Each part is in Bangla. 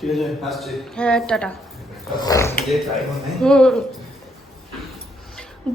ঠিক আছে আসছি। হ্যাঁ tata.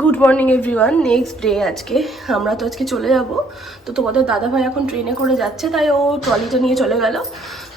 Good morning everyone next day আজকে। আমরা তো আজকে চলে যাব। তো তোমাদের দাদা ভাই এখন ট্রেনে করে যাচ্ছে তাই ও ট্রলিটা নিয়ে চলে গেল।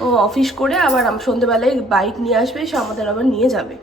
ও অফিস করে আবার সন্ধ্যেবেলায় বাইক নিয়ে আসবে সে আমাদের আবার নিয়ে যাবে।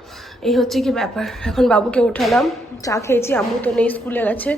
এই হচ্ছে কি ব্যাপার। এখন বাবুকে ওঠালাম। চা খেয়েছি আম্মু তো নেই স্কুলে গেছে।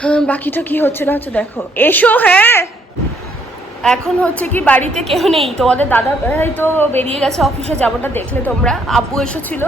হ্যাঁ, বাকিটা কি হচ্ছে না হচ্ছে দেখো। এসো হ্যাঁ! এখন হচ্ছে কি বাড়িতে কেউ নেই। তোমাদের দাদা ভাই তো বেরিয়ে গেছে অফিসে, যাবোটা দেখলে তোমরা। আব্বু এসেছিল।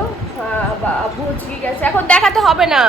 আব্বু হচ্ছে কি গেছে। এখন দেখাতে হবে না।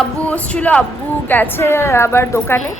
আব্বু এসেছিল, আব্বু গেছে আবার দোকানে।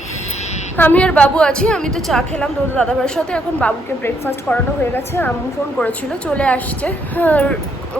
আমি আর বাবু আছি, আমি তো চা খেলাম তোমাদের দাদা ভাইয়ের সাথে। এখন বাবুকে ব্রেকফাস্ট করানো হয়ে গেছে, আম্মু ফোন করেছিল, চলে আসছে।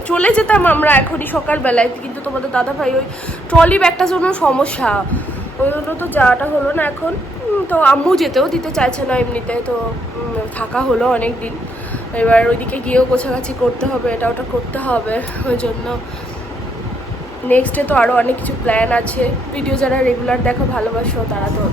চলে যেতাম আমরা এখনই সকালবেলায়, কিন্তু তোমাদের দাদা ভাই ওই ট্রলি ব্যাগটার জন্য সমস্যা। ওই জন্য তো যাওয়াটা হলো না এখন। তো আম্মু যেতেও দিতে চাইছে না এমনিতে, তো থাকা হলো অনেক দিন এবার ওইদিকে গিয়েও গোছাগাছি করতে হবে, এটা ওটা করতে হবে, ওই জন্য। নেক্সটে তো আরও অনেক কিছু প্ল্যান আছে। ভিডিও যারা রেগুলার দেখো, ভালোবাসো, তারা তো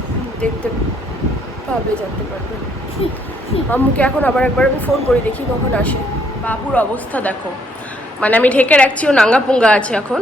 দেখতে পাবে, জানতে পারবে। আম্মুকে এখন আবার একবার আমি ফোন করি, দেখি কখন আসে। বাবুর অবস্থা দেখো। মানে আমি ঢেকে রাখছি, ও নাঙ্গা পুঙ্গা আছে এখন।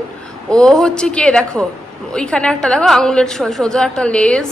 ও হচ্ছে কে দেখো? ওইখানে একটা দেখো, আঙুলের সোজা একটা লেজ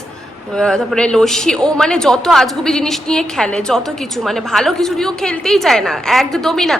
তারপরে লস্যি, ও মানে যত আজগুবি জিনিস নিয়ে খেলে, যত কিছু মানে ভালো কিছু নিয়েও খেলতেই চায় না, একদমই না।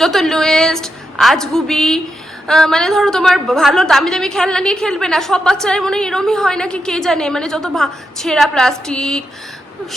যত লোয়েস্ট আজগুবি মানে ধরো তোমার ভালো দামি দামি খেলনা নিয়ে খেলবে না, সব বাচ্চারাই মনে এরমই হয় নাকি, কে জানে? মানে যত ছেঁড়া প্লাস্টিক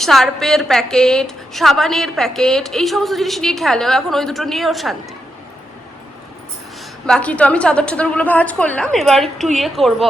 শার্পের প্যাকেট সাবানের প্যাকেট এই সমস্ত জিনিস নিয়ে খেলে এখন ওই দুটো নিয়েও শান্তি। বাকি তো আমি চাদর চাদরগুলো ভাজ করলাম, এবার একটু ইয়ে করব।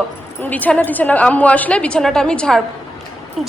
বিছানা টিছানা, আম্মু আসলে বিছানাটা আমি ঝাড়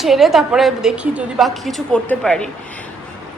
ঝেড়ে তারপরে দেখি যদি বাকি কিছু করতে পারি।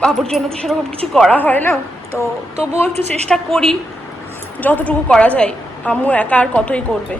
বাবুর জন্য তো সেরকম কিছু করা হয় না, তো তবুও একটু চেষ্টা করি, যতটুকু করা যায়। আম্মু একা আর কতই করবে?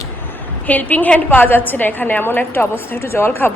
হেল্পিং হ্যান্ড পাওয়া যাচ্ছে না এখানে, এমন একটা অবস্থা, একটু জল খাব।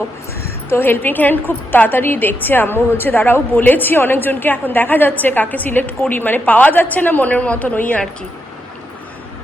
তো হেল্পিং হ্যান্ড খুব তাড়াতাড়ি দেখছে আম্মু, বলছে, দাঁড়াও, বলেছি অনেকজনকে, এখন দেখা যাচ্ছে কাকে সিলেক্ট করি। মানে পাওয়া যাচ্ছে না মনের মতন ওই আর কি।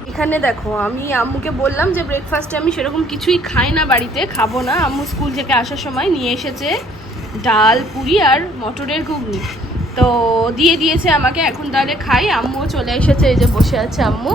এখানে দেখো, আমি আম্মুকে বললাম যে ব্রেকফাস্টে আমি সেরকম কিছুই খাই না বাড়িতে, খাব না। আম্মু স্কুল থেকে আসার সময় নিয়ে এসেছে ডাল, পুরি আর মটরের ঘুগনি। তো দিয়ে দিয়েছে আমাকে, এখন তাহলে খাই। আম্মুও চলে এসেছে, এই যে বসে আছে আম্মু।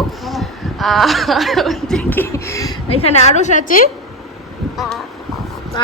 এখানে আরস আছে।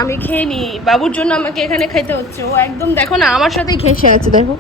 আমি খেয়ে নিই। বাবুর জন্য আমাকে এখানে খেতে হচ্ছে। ও একদম দেখো না, আমার সাথেই ঘেসে আছে, দেখো।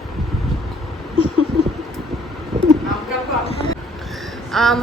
আম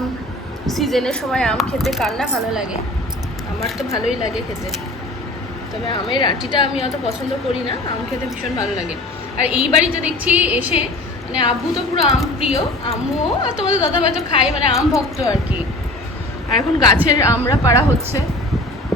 সিজনের সময় আম খেতে কার না ভালো লাগে? আমার তো ভালোই লাগে খেতে। তবে আমের আটিটা আমি অত পছন্দ করি না, আম খেতে ভীষণ ভালো লাগে। আর এই বাড়িতে দেখছি এসে মানে আব্বু তো পুরো আম প্রিয়, আম্মুও আর তোমাদের দাদা ভাই তো খায় মানে আম ভক্ত আর কি। আর এখন গাছের আমরা পাড়া হচ্ছে,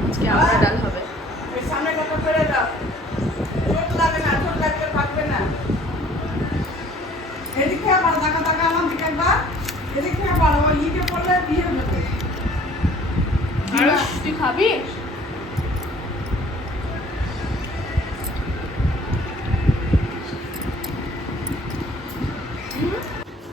আজকে আমরা ডাল হবে। না চোট লাগলে থাকবে না এদিকে আবার দেখা দেখা আমার দিকে বা এদিকে আবার ওই ইটে পড়লে দিয়ে দেবে আর তুই খাবি?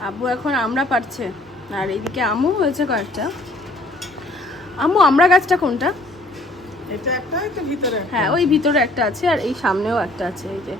আব্বু এখন আমরা পারছে। আর এইদিকে আমু হয়েছে কয়েকটা। আম্মু আমরা গাছটা কোনটা? এটা একটা ভিতরে হ্যাঁ ওই ভিতরে একটা আছে আর এই সামনেও একটা আছে এই যে।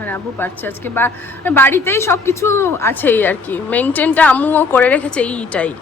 আর আব্বু পারছে আজকে। বা- বাড়িতেই সব কিছু আছেই আর কি। মেনটেনটা আম্মুও করে রেখেছে এইটাই।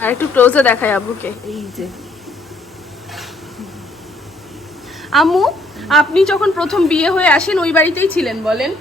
আর একটু ক্লোজে দেখায় আব্বুকে এই যে। আম্মু আপনি যখন প্রথম বিয়ে হয়ে আসেন ওই বাড়িতেই ছিলেন বলেন।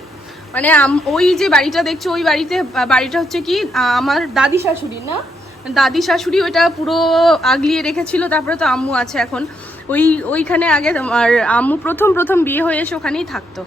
মানে ওই যে বাড়িটা দেখছ ওই বাড়িতে বাড়িটা হচ্ছে কি আমার দাদি শাশুড়ি না? দাদি শাশুড়ি ওইটা পুরো আগলিয়ে রেখেছিল তারপরে তো আম্মু আছে এখন। ওই, ওইখানে আগে আর আম্মু প্রথম প্রথম বিয়ে হয়ে এসে ওখানেই থাকতো।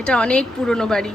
এটা অনেক পুরনো বাড়ি।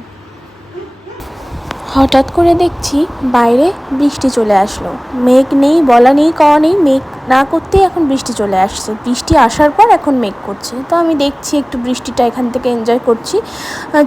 হঠাৎ করে দেখছি বাইরে বৃষ্টি চলে আসলো। মেঘ নেই, বলা নেই, কওয়া নেই, মেঘ না করতেই এখন বৃষ্টি চলে আসছে। বৃষ্টি আসার পর এখন মেঘ করছে। তো আমি দেখছি একটু বৃষ্টিটা এখান থেকে এনজয় করছি।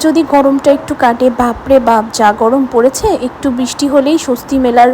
যদি গরমটা একটু কাটে, বাপরে বাপ, যা গরম পড়েছে, একটু বৃষ্টি হলেই স্বস্তি মেলার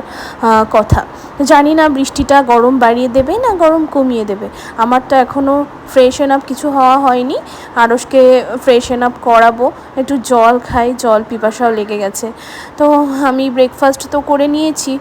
কথা। জানি না বৃষ্টিটা গরম বাড়িয়ে দেবে না গরম কমিয়ে দেবে। আমার তো এখনও ফ্রেশন আপ কিছু হওয়া হয়নি। আরসকে ফ্রেশন আপ করাবো। একটু জল খাই, জল পিপাসাও লেগে গেছে। তো আমি ব্রেকফাস্ট তো করে নিয়েছি।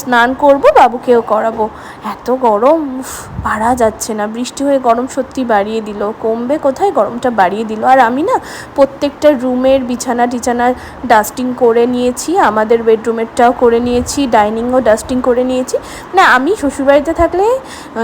স্নান করব, বাবুকেও করাবো। এত গরম উফ, পারা যাচ্ছে না। বৃষ্টি হয়ে গরম সত্যি বাড়িয়ে দিল। কমবে কোথায়? গরমটা বাড়িয়ে দিল। আর আমি না প্রত্যেকটা রুমের বিছানা টিছানা ডাস্টিং করে নিয়েছি আমাদের বেডরুমেরটাও করে নিয়েছি ডাইনিংও ডাস্টিং করে নিয়েছি। না আমি শ্বশুরবাড়িতে থাকলে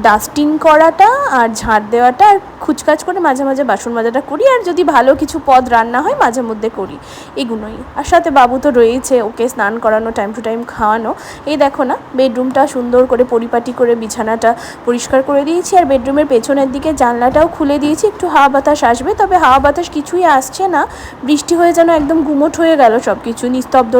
ডাস্টিং করাটা আর ঝাঁট দেওয়াটা আর খুচকাচ করে মাঝে মাঝে বাসন মাজাটা করি। আর যদি ভালো কিছু পদ রান্না হয় মাঝে মধ্যে করি। এগুলোই। আর সাথে বাবু তো রয়েছে ওকে স্নান করানো টাইম টু টাইম খাওয়ানো। এই দেখো না বেডরুমটা সুন্দর করে পরিপাটি করে বিছানাটা পরিষ্কার করে দিয়েছি আর বেডরুমের পেছনের দিকে জানলাটাও খুলে দিয়েছি। একটু হাওয়া বাতাস আসবে, তবে হাওয়া বাতাস কিছুই আসছে না। বৃষ্টি হয়ে যেন একদম গুমোট হয়ে গেল সব কিছু নিস্তব্ধ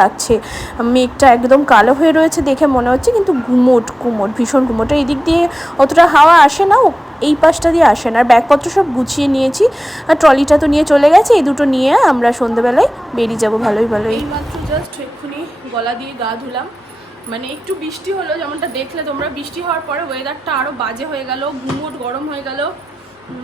লাগছে। মেঘটা একদম কালো হয়ে রয়েছে দেখে মনে হচ্ছে, কিন্তু গুমোট গুমোট ভীষণ গুমোট। এই দিক দিয়ে অতটা হাওয়া আসে না এই পাশটা দিয়ে আসে না। আর ব্যাগপত্র সব গুছিয়ে নিয়েছি আর ট্রলিটা তো নিয়ে চলে গেছে, এই দুটো নিয়ে আমরা সন্ধ্যেবেলায় বেরিয়ে যাব। ভালোই ভালোই। এইমাত্র জাস্ট এক্ষুনি গলা দিয়ে গা ধুলাম। মানে একটু বৃষ্টি হলো, যেমনটা দেখলে তোমরা, বৃষ্টি হওয়ার পরে ওয়েদারটা আরও বাজে হয়ে গেল, ঘুমোট গরম হয়ে গেল।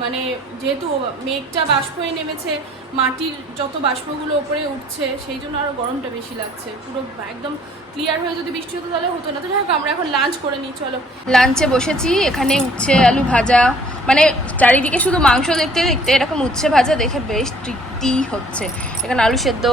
মানে যেহেতু মেঘটা বাষ্প হয়ে নেমেছে, মাটির যত বাষ্পগুলো ওপরে উঠছে, সেই জন্য আরও গরমটা বেশি লাগছে। পুরো একদম ক্লিয়ার হয়ে যদি বৃষ্টি হতো তাহলে হতো না। তো যাই হোক, আমরা এখন লাঞ্চ করে নিই, চলো। লাঞ্চে বসেছি, এখানে উচ্ছে, আলু ভাজা মানে চারিদিকে শুধু মাংস দেখতে দেখতে এরকম উচ্ছে ভাজা দেখে বেশ তৃপ্তি হচ্ছে। এখানে আলু সেদ্ধ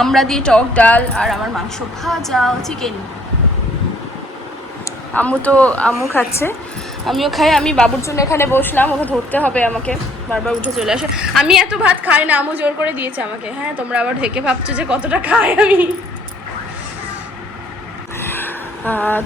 আমড়া দিয়ে টক ডাল আর আমার মাংস ভাজা চিকেন আম্মু তো, আম্মু খাচ্ছে। আমিও খাই, আমি বাবুর জন্য এখানে বসলাম, ওকে ধরতে হবে আমাকে। বারবার উঠে চলে আসে। আমি এত ভাত খাই না, আম্মু জোর করে দিয়েছে আমাকে। হ্যাঁ তোমরা আবার ঢেকে ভাবছ যে কতটা খাই আমি।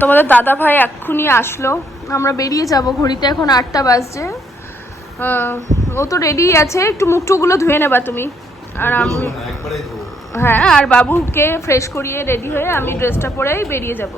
তোমাদের দাদা ভাই এক্ষুনি আসলো। আমরা বেরিয়ে যাব, ঘড়িতে এখন আটটা বাজছে। ও তো রেডি আছে, একটু মুখটুগুলো ধুয়ে নেবা তুমি। আর আমি। হ্যাঁ আর বাবুকে ফ্রেশ করিয়ে রেডি হয়ে আমি ড্রেসটা পরেই বেরিয়ে যাব।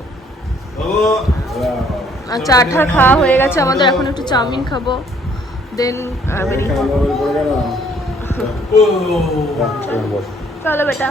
আচ্ছা চা খাওয়া হয়ে গেছে, আমাদের এখন একটু চাউমিন খাব দেন বেরিয়ে চলো বেটা।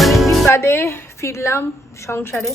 অনেকদিন বাদে ফিরলাম সংসারে।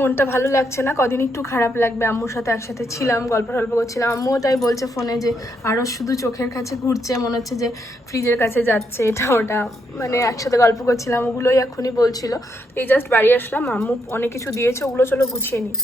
মনটা ভালো লাগছে না, কদিন একটু খারাপ লাগবে, আম্মুর সাথে একসাথে ছিলাম, গল্প টল্প করছিলাম, আম্মুও তাই বলছে ফোনে যে আরও শুধু চোখের কাছে ঘুরছে, মনে হচ্ছে যে ফ্রিজের কাছে যাচ্ছে, এটা ওটা মানে একসাথে গল্প করছিলাম, ওগুলোই এখনই বলছিল, এই জাস্ট বাড়ি আসলাম, আম্মু অনেক কিছু দিয়েছে, ওগুলো চলো গুছিয়ে নিই।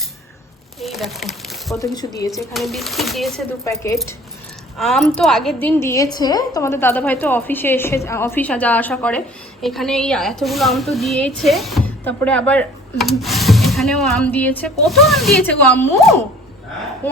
এই দেখো, কত কিছু দিয়েছে, এখানে বিস্কিট দিয়েছে দু প্যাকেট, আম তো আগের দিন দিয়েছে, তোমাদের দাদাভাই তো অফিসে এসে অফিস যা আসা করে, এখানে এই এতগুলো আম তো দিয়েছে, তারপরে আবার এখানেও আম দিয়েছে। কত আম দিয়েছে গো আম্মু?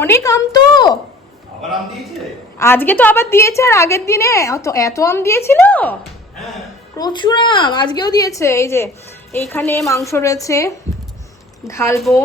অনেক আম তো? আজকে তো আবার দিয়েছে আর আগের দিনে। এত এত আম দিয়েছিল? প্রচুর আম আজকেও দিয়েছে। এই যে এইখানে মাংস রয়েছে ঢালবো।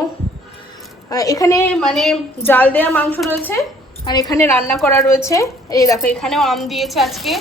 এখানে মানে জাল দেওয়া মাংস রয়েছে আর এখানে রান্না করা রয়েছে। এই দেখো এখানেও আম দিয়েছে আজকে।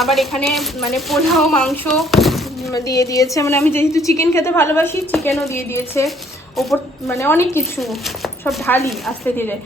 আবার এখানে মানে পোলাও মাংস দিয়ে দিয়েছে। মানে আমি যেহেতু চিকেন খেতে ভালোবাসি চিকেনও দিয়ে দিয়েছে। ওপর মানে অনেক কিছু, সব ঢালি আস্তে ধীরে।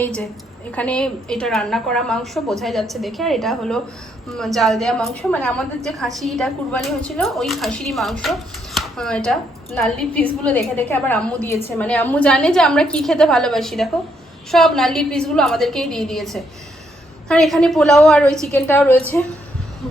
এই যে, এখানে এটা রান্না করা মাংস, বোঝাই যাচ্ছে দেখে, আর এটা হলো জাল দেওয়া মাংস। মানে আমাদের যে খাসিটা কুরবানি হয়েছিল, ওই খাসিরই মাংস। এটা নাল্লির পিসগুলো দেখে দেখে আবার আম্মু দিয়েছে। মানে আম্মু জানে যে আমরা কি খেতে ভালোবাসি, দেখো। সব নাল্লির পিসগুলো আমাদেরকেই দিয়ে দিয়েছে। আর এখানে পোলাও আর ওই চিকেনটাও রয়েছে।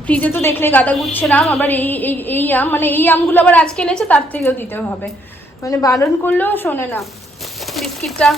ফ্রিজে তো দেখলে গাদা গুচ্ছে আম আবার এই এই এই আম মানে এই আমগুলো আবার আজকে এনেছে, তার থেকেও দিতে হবে। মানে বারণ করলেও শোনে না। বিস্কিটটা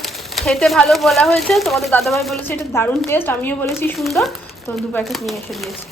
খেতে ভালো বলা হয়েছে, তোমাদের দাদাভাই বলেছে এটা দারুণ টেস্ট আমিও বলেছি সুন্দর, তো দু প্যাকেট নিয়ে এসে দিয়েছি।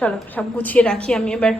চলো, সব গুছিয়ে রাখি আমি এবার।